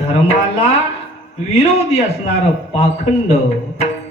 धर्माला विरोधी असणार पाखंड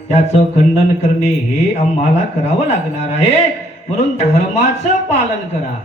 त्याचं खंडन करणे हे आम्हाला करावं लागणार आहे. म्हणून धर्माचं पालन करा.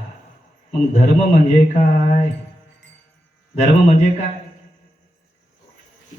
मग धर्म म्हणजे काय? धर्म म्हणजे काय?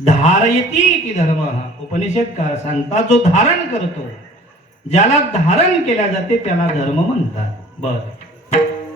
धारयती की धर्म? हा उपनिषद का सांगतात जो धारण करतो ज्याला धारण केल्या जाते त्याला धर्म म्हणतात. बर.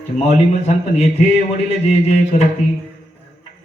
ते माऊलीमध्ये सांगतात येथे वडील जे जे करती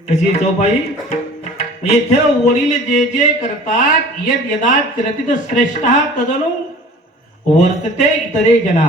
कशी चौपाई? येथे वडील जे जे करतात यद यदा चरती श्रेष्ठ तदनु वर्तते इतरे जना.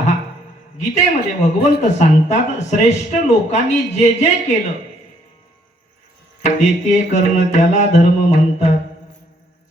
गीतेमध्ये भगवंत सांगतात श्रेष्ठ लोकांनी जे जे केलं ते ते करणं त्याला धर्म म्हणतात.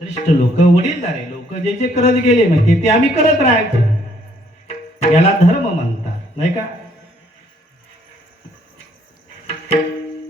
श्रेष्ठ लोक वडीलधारे लोक जे जे करत गेले मग ते ते आम्ही करत राहायचं. याला धर्म म्हणतात नाही का?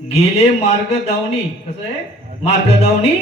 गेले मार्ग दावणी कसं आहे? मार्ग दावणी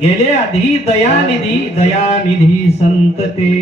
गेले आधी दयानिधी दयानिधी संत ते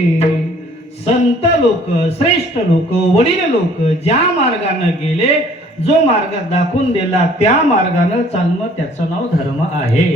संत लोक श्रेष्ठ लोक वडील लोक ज्या मार्गानं गेले जो मार्ग दाखवून दिला त्या मार्गानं चालणं त्याचं नाव धर्म आहे.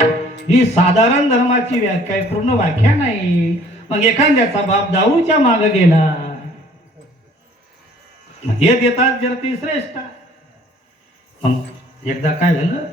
ही साधारण धर्माची व्याख्या पूर्ण व्याख्या नाही. मग एखाद्याचा बाप दाऊच्या माग गेला. मग हे देतात जर ती श्रेष्ठ. एकदा काय झालं?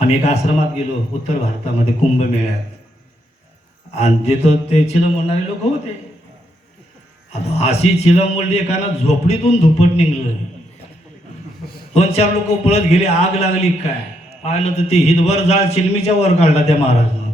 आम्ही एका आश्रमात गेलो उत्तर भारतामध्ये कुंभमेळ्यात. आणि जिथं ते चिलम म्हणणारे लोक होते. आता अशी चिलम ओढली एकानं झोपडीतून धुपट निघलं. दोन चार लोक पळत गेले आग लागली काय? पाहिलं तर ते हितभर जाळ चिलमीच्या वर काढला त्या महाराजनं.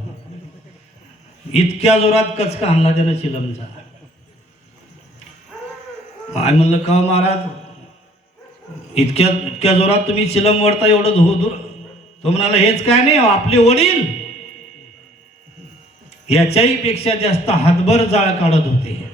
इतक्या जोरात कचका आणला त्यानं चिलमचा. आम्ही म्हणलं का हो महाराज इतक्या इतक्या जोरात तुम्ही चिलम वडता एवढं धो दूर तो म्हणाला हेच काय नाही आपले वडील. याच्याही पेक्षा जास्त हातभर जाळ काढत होते.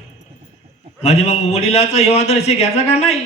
म्हणजे मग वडिलाचा हे आदर्श घ्यायचा का नाही?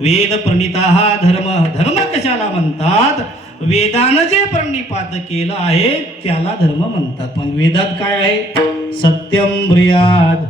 वेद प्रणिता हा धर्म धर्म कशाला म्हणतात? वेदानं जे प्रणिपात केलं आहे त्याला धर्म म्हणतात. मग वेदात काय आहे? सत्यम ब्रियाद.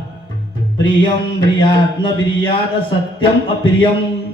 प्रियम ब्रियाद न ब्रियाद सत्यम अप्रियम.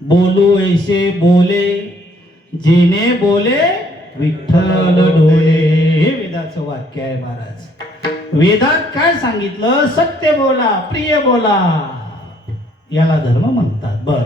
बोलू ऐसे बोले जेने बोले विठ्ठल डोले. हे वेदाचं वाक्य आहे महाराज. वेदात काय सांगितलं? सत्य बोला प्रिय बोला. याला धर्म म्हणतात. बर.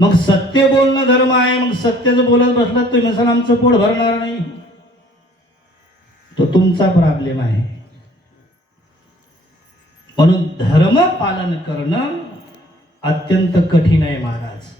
मग सत्य बोलणं धर्म आहे मग सत्यच बोलत बसलात तुम्ही सर आमचं पोट भरणार नाही. तो तुमचा प्रॉब्लेम आहे. म्हणून धर्म पालन करणं अत्यंत कठीण आहे महाराज.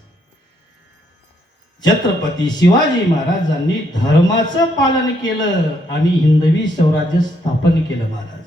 छत्रपती शिवाजी महाराजांनी धर्माचं पालन केलं आणि हिंदवी स्वराज्य स्थापन केलं महाराज.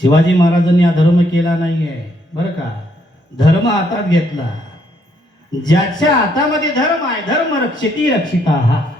शिवाजी महाराजांनी अधर्म केला नाहीये बरं का? धर्म हातात घेतला. ज्याच्या हातामध्ये धर्म आहे धर्म रक्षती रक्षिता हा.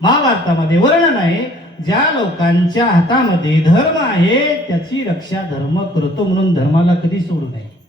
महाभारतामध्ये वर्णन आहे ज्या लोकांच्या हातामध्ये धर्म आहे त्याची रक्षा धर्म करतो म्हणून धर्माला कधी सोडू नये.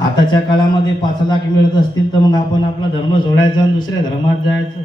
आताच्या काळामध्ये पाच लाख मिळत असतील तर मग आपण आपला धर्म सोडायचा आणि दुसऱ्या धर्मात जायचं.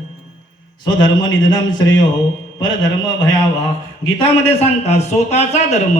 स्वधर्म निधनम श्रेय हो परधर्म भयावा गीतामध्ये सांगतात स्वतःचा धर्म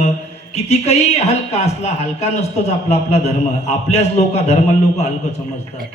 किती काही हलका असला हलका नसतोच आपला आपला धर्म. आपल्याच लोक धर्म लोक हलकं समजतात.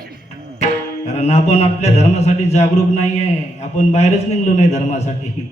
कारण आपण आपल्या धर्मासाठी जागरूक नाही आहे आपण बाहेरच निघलो नाही धर्मासाठी.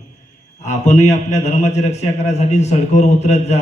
आपणही आपल्या धर्माची रक्षा करायसाठी सडकवर उतरत जा.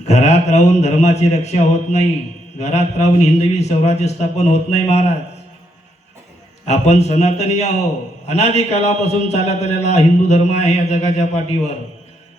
घरात राहून धर्माची रक्षा होत नाही. घरात राहून हिंदवी स्वराज्य स्थापन होत नाही महाराज. आपण सनातनी आहो. अनादी कालापासून चालत आलेला हिंदू धर्म आहे या जगाच्या पाठीवर.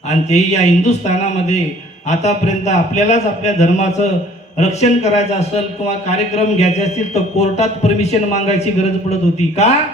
आणि तेही या हिंदुस्थानामध्ये आतापर्यंत आपल्यालाच आपल्या धर्माचं रक्षण करायचं असेल किंवा कार्यक्रम घ्यायचे असतील तर कोर्टात परमिशन मागायची गरज पडत होती. का?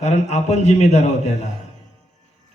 कारण आपण जिम्मेदार आहोत त्याला.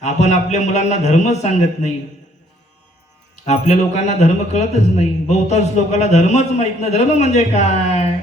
आपण आपल्या मुलांना धर्मच सांगत नाही. आपल्या लोकांना धर्म कळतच नाही. बहुतांश लोकांना धर्मच माहीत नाही. धर्म म्हणजे काय?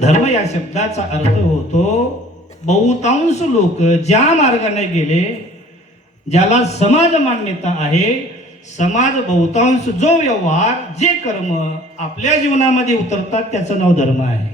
धर्म या शब्दाचा अर्थ होतो बहुतांश लोक ज्या मार्गाने गेले ज्याला समाज मान्यता आहे समाज बहुतांश जो व्यवहार जे कर्म आपल्या जीवनामध्ये उतरतात त्याचं नाव धर्म आहे.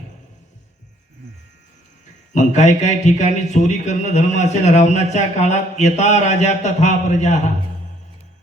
मग काय काय ठिकाणी चोरी करणं धर्म असेल रावणाच्या काळात येता राजा तथा प्रजा.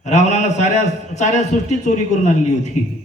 रावणानं साऱ्या साऱ्या सृष्टी चोरी करून आणली होती.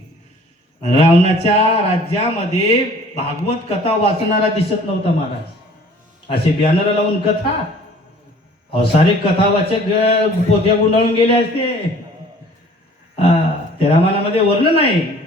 रावणाच्या राज्यामध्ये भागवत कथा वाचणारा दिसत नव्हता महाराज. असे बॅनर लावून कथा. अहो सारे कथा वाचक ग- पोत्या गुंडाळून गेले असते. हा, ते रामायणामध्ये वर्णन आहे.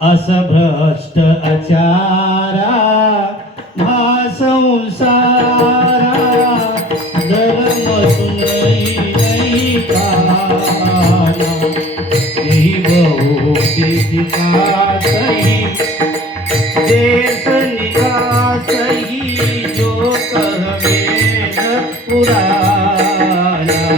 असभ्रष्ट आचारा हा संसारा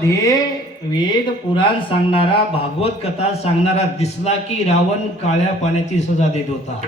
मध्ये वेद पुराण सांगणारा भागवत कथा सांगणारा दिसला की रावण काळ्या पाण्याची सजा देत होता.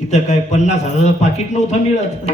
तिथं काय पन्नास हजाराचं पाकिट नव्हतं मिळत.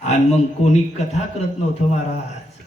आणि मग कोणी कथा करत नव्हतं महाराज.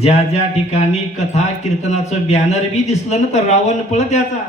ज्या ज्या ठिकाणी कथा कीर्तनाचं बॅनर बी दिसलं ना तर रावण पळत याचा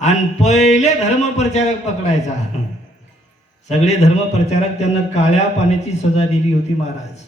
आणि पहिले धर्मप्रचारक पकडायचा. सगळे धर्मप्रचारक त्यांना काळ्या पाण्याची सजा दिली होती महाराज.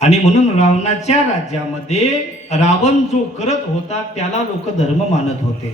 आणि म्हणून रावणाच्या राज्यामध्ये रावण जो करत होता त्याला लोक धर्म मानत होते.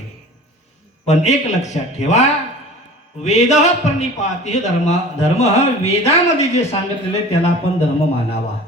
पण एक लक्षात ठेवा वेद प्रणिपाती धर्म धर्म वेदामध्ये जे सांगितलेले त्याला आपण धर्म मानावा.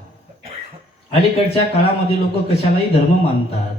अलीकडच्या काळामध्ये लोक कशालाही धर्म मानतात.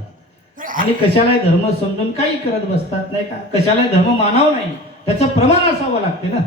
आणि कशालाही धर्म समजून काही करत बसतात नाही का? कशालाही धर्म मानावं नाही. त्याचं प्रमाण असावं लागते ना.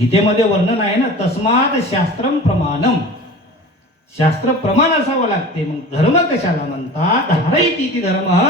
गीतेमध्ये वर्णन आहे ना तस्मात शास्त्रम प्रमाणम शास्त्र प्रमाण असावं लागते. मग धर्म कशाला म्हणतात? धारयती ती धर्म.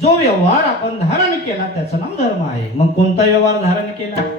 जो व्यवहार आपण धारण केला त्याचं नाव धर्म आहे. मग कोणता व्यवहार धारण केला?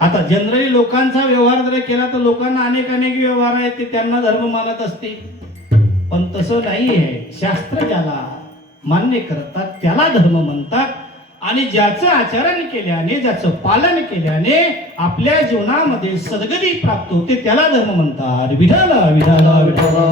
आता जनरली लोकांचा व्यवहार जर केला तर लोकांना अनेक अनेक व्यवहार आहेत ते त्यांना धर्म मानत असतील. पण तसं नाही आहे शास्त्र ज्याला मान्य करतात त्याला धर्म म्हणतात. आणि ज्याचं आचरण केल्याने ज्याचं पालन केल्याने आपल्या जीवनामध्ये सद्गती प्राप्त होते त्याला धर्म म्हणतात. विठाला विठाला विठाला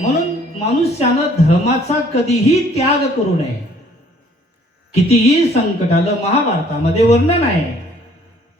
म्हणून मनुष्यानं धर्माचा कधीही त्याग करू नये. कितीही संकट आलं महाभारतामध्ये वर्णन आहे.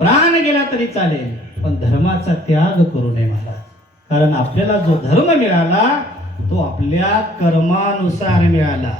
प्राण गेला तरी चालेल पण धर्माचा त्याग करू नये मला. कारण आपल्याला जो धर्म मिळाला तो आपल्या कर्मानुसार मिळाला.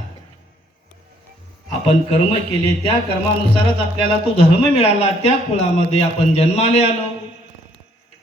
आपण कर्म केले त्या कर्मानुसारच आपल्याला तो धर्म मिळाला. त्या कुळामध्ये आपण जन्माले आलो.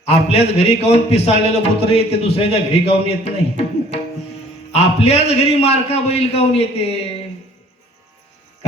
आपल्याच घरी काऊन पिसाळलेलं पुत्र येते दुसऱ्याच्या घरी काऊन येत नाही? आपल्याच घरी मारका बैल काऊन येते?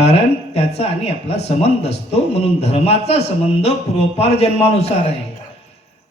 कारण त्याचा आणि आपला संबंध असतो. म्हणून धर्माचा संबंध पूर्वपार जन्मानुसार आहे.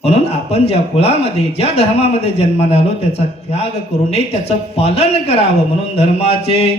म्हणून आपण ज्या कुळामध्ये ज्या धर्मामध्ये जन्माला आलो त्याचा त्याग करू नये त्याचं पालन करावं. म्हणून धर्माचे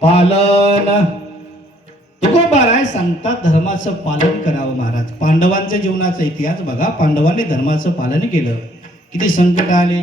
पालन. तुकोबाराय सांगतात धर्माचं पालन करावं महाराज. पांडवांच्या जीवनाचा इतिहास बघा. पांडवांनी धर्माचं पालन केलं. किती संकट आले.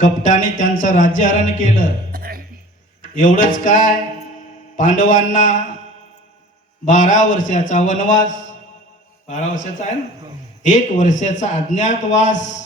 कपटाने त्यांचं राज्यहरण केलं. एवढंच काय? पांडवांना बारा वर्षाचा वनवास. बारा वर्षाचा आहे ना? एक वर्षाचा अज्ञातवास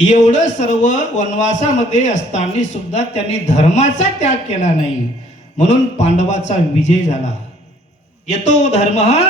एवढं सर्व वनवासामध्ये असताना सुद्धा त्यांनी धर्माचा त्याग केला नाही. म्हणून पांडवाचा विजय झाला. येतो धर्म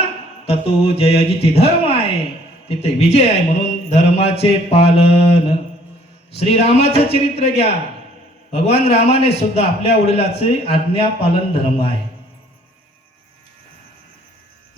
ततो जय जिथे धर्म आहे तिथे विजय आहे. म्हणून धर्माचे पालन. श्रीरामाचं चरित्र घ्या. भगवान रामाने सुद्धा आपल्या वडिलाचे आज्ञा पालन धर्म आहे.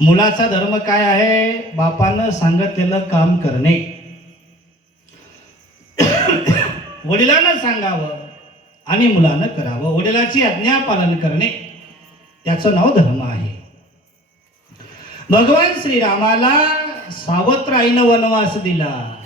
मुलाचा धर्म काय आहे? बापानं सांगितलेलं काम करणे. वडिलांना सांगावं आणि मुलानं करावं. वडिलाची आज्ञा पालन करणे. त्याचं नाव धर्म आहे. भगवान श्रीरामाला सावत्र आईनं वनवास दिला.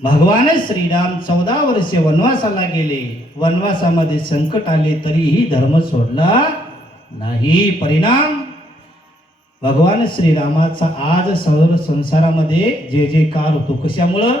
भगवान श्रीराम चौदा वर्षे वनवासाला गेले. वनवासामध्ये संकट आले तरीही धर्म सोडला नाही. परिणाम? भगवान श्रीरामाचा आज सर्व संसारामध्ये जे जे कार होतो कशामुळं?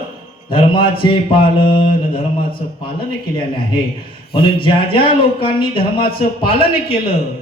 धर्माचे पालन धर्माचं पालन केल्याने आहे. म्हणून ज्या ज्या लोकांनी धर्माचं पालन केलं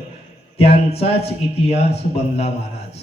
त्यांचाच इतिहास बनला महाराज.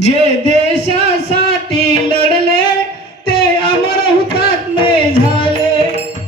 जे देशासाठी लढले ते अमर हुतात्मे झाले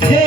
जे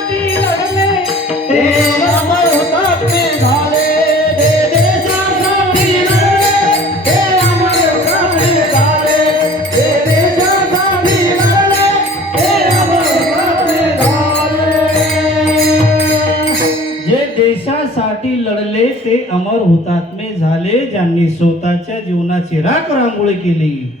लढले ते अमर हुतात्मे झाले ज्यांनी स्वतःच्या जीवनाची राख रांगोळी केली.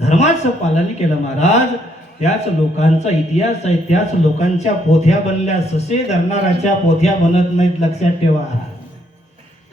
धर्माचं पालन केलं महाराज. त्याच लोकांचा इतिहास आहे. त्याच लोकांच्या पोथ्या बनल्या. ससे धरणाराच्या पोथ्या बनत नाहीत लक्षात ठेवा.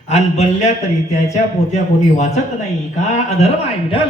आणि बनल्या तरी त्याच्या पोथ्या कोणी वाचत नाही. का? अधर्म आहे. विठाल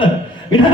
विठाल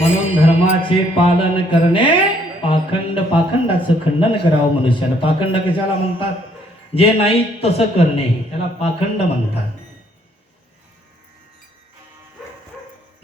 म्हणून धर्माचे पालन करणे पाखंडाचं खंडन करावं मनुष्यानं. पाखंड कशाला म्हणतात जे नाही तसं करणे त्याला पाखंड म्हणतात.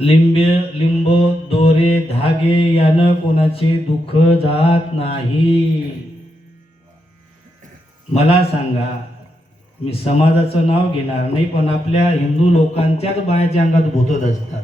लिंब लिंब दोरे धागे यानं कोणाचे दुःख जात नाही. मला सांगा मी समाजाचं नाव घेणार नाही पण आपल्या हिंदू लोकांच्याच बायाच्या अंगात भूतच असतात.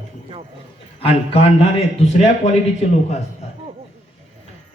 आणि काढणारे दुसऱ्या क्वालिटीचे लोक असतात.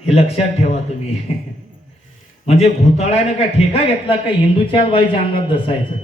हे लक्षात ठेवा तुम्ही. म्हणजे भूताळ्यानं का ठेका घेतला का हिंदूच्या बाईच्या अंगात दसायचं?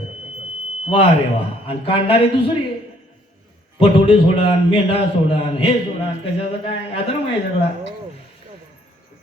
वा रे वा. आणि काढणारे दुसरे पटोडी सोडा मेंढा सोडा हे सोडा कशाचं काय? अधर्म आहे सगळा.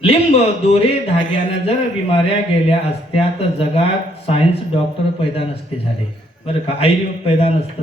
लिंब दोरे धाग्यानं जर बिमाऱ्या गेल्या असत्या तर जगात सायन्स डॉक्टर पैदा नसते झाले. बरं का? आयुर्वेद पैदा नसतं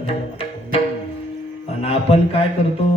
पण आपण काय करतो?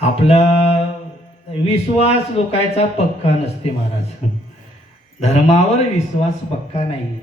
आपला विश्वास लोकायचा पक्का नसते महाराज. धर्मावर विश्वास पक्का नाही.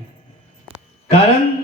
कारण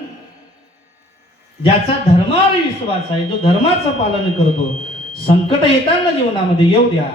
ज्याचा धर्मावर विश्वास आहे जो धर्माचं पालन करतो संकट येताना जीवनामध्ये येऊ द्या.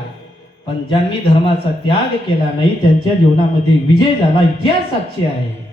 पण ज्यांनी धर्माचा त्याग केला नाही त्यांच्या जीवनामध्ये विजय झाला इतिहास साक्षी आहे.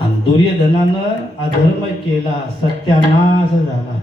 आणि दुर्योधनानं अधर्म केला सत्यानाश झाला.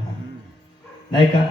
नाही का?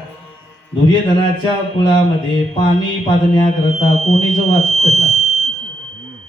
दुर्योधनाच्या कुळामध्ये पाणी पाजण्याकरता कोणीच वाचत नाही.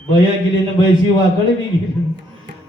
बया गेली ना बैसी वाकड मी गेली.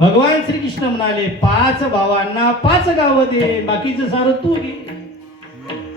भगवान श्रीकृष्ण म्हणाले पाच भावांना पाच गाव दे बाकीचं सारं तू घे.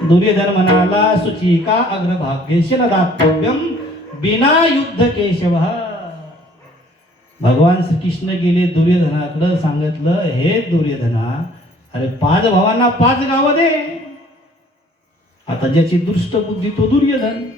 दुर्योधन म्हणाला सुचिका अग्रभाग्यशील दातव्यम बिना युद्ध केशव? भगवान श्रीकृष्ण गेले दुर्योधनाकडं सांगितलं हे दुर्योधना अरे पाच भावांना पाच गाव दे. आता ज्याची दृष्ट बुद्धी तो दुर्योधन.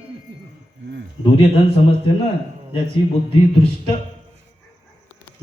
दुर्योधन समजते ना? ज्याची बुद्धी दृष्ट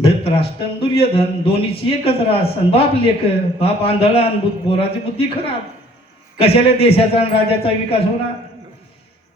धृतराष्ट्र दुर्योधन दोन्हीची एकच रास आणि बाप लेख बाप आंधळा आणि बोराची बुद्धी खराब. कशाला देशाचा आणि राज्याचा विकास होणार?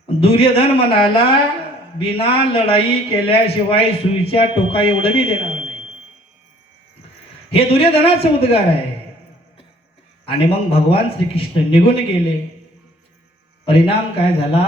दुर्योधन म्हणाला बिना लढाई केल्याशिवाय सुईच्या टोका एवढं बी देणार नाही. हे दुर्योधनाचं उद्गार आहे. आणि मग भगवान श्रीकृष्ण निघून गेले. परिणाम काय झाला?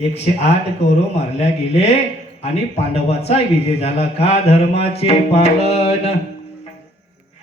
एकशे आठ कौरव मारल्या गेले आणि पांडवाचा विजय झाला. का धर्माचे पालन?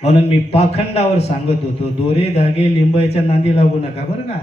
म्हणून मी पाखंडावर सांगत होतो दोरे धागे लिंबाच्या नांदी लागू नका बरं का.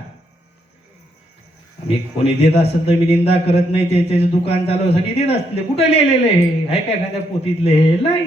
मी कोणी देत असत तर मी निंदा करत नाही ते त्याचे दुकान चालवण्यासाठी देत असले. कुठं लिहिलेले हे? आहे का एखाद्या पोतीतले हे? नाही.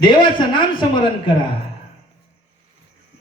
देवाचं नाम स्मरण करा.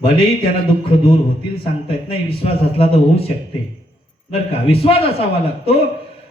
भलेही त्याला दुःख दूर होतील सांगता येत नाही विश्वास असला तर होऊ शकते. बरं का? विश्वास असावा लागतो.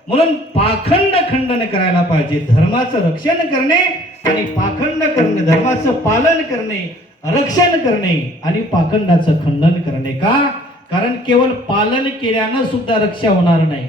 म्हणून पाखंड खंडन करायला पाहिजे. धर्माचं रक्षण करणे आणि पाखंड करणे धर्माचं पालन करणे रक्षण करणे आणि पाखंडाचं खंडन करणे का? कारण केवळ पालन केल्यानं सुद्धा रक्षा होणार नाही.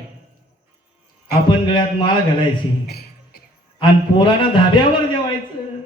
आपण गळ्यात माळ घालायची आणि पोरानं धाब्यावर जेवायचं.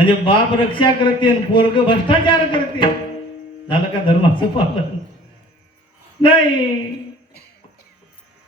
म्हणजे बाप रक्षा करते आणि पोरग भ्रष्टाचार करते. झालं का धर्माचं पालन? नाही.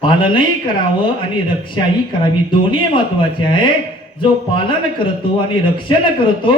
पालनही करावं आणि रक्षाही करावी. दोन्ही महत्त्वाचे आहे जो पालन करतो आणि रक्षण करतो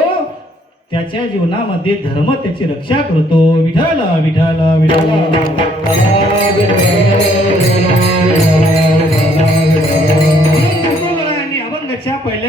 त्याच्या जीवनामध्ये धर्म त्याची रक्षा करतो. विठाला विठाला विठाला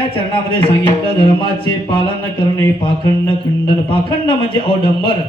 पहिल्या चरणामध्ये सांगितलं धर्माचे पालन करणे पाखंड खंडन. पाखंड म्हणजे औडंबर.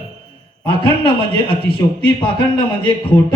पाखंड म्हणजे अतिशोक्ती पाखंड म्हणजे खोट.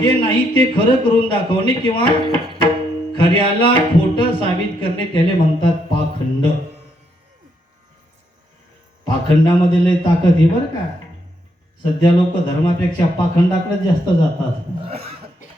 जे नाही ते खरं करून दाखवणे किंवा खऱ्याला खोट साबित करणे त्याला म्हणतात पाखंड. पाखंडामध्ये लय ताकद आहे बरं का. सध्या लोक धर्मापेक्षा पाखंडाकडे जास्त जातात.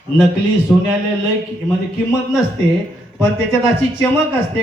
नकली सोन्याले लयमध्ये म्हणजे किंमत नसते पण त्याच्यात अशी चमक असते का?